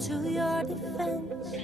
to your defense?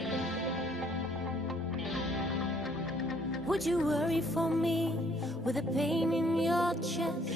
Would you worry for me with a pain in your chest?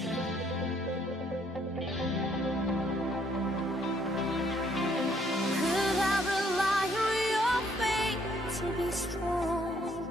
Could I rely on your faith to be strong?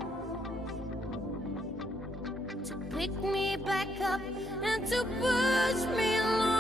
To pick me back up and to push me along?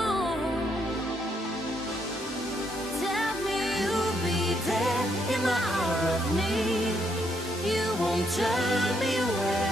Turn me away.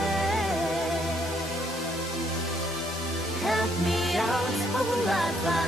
Help me out the life I.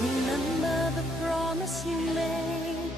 Remember the promise you made.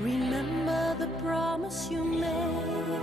Remember the promise you made.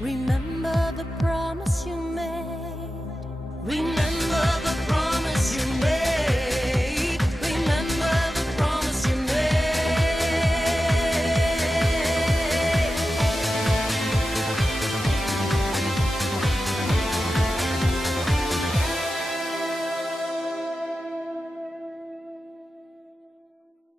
Remember the promise you made. Remember the promise you made.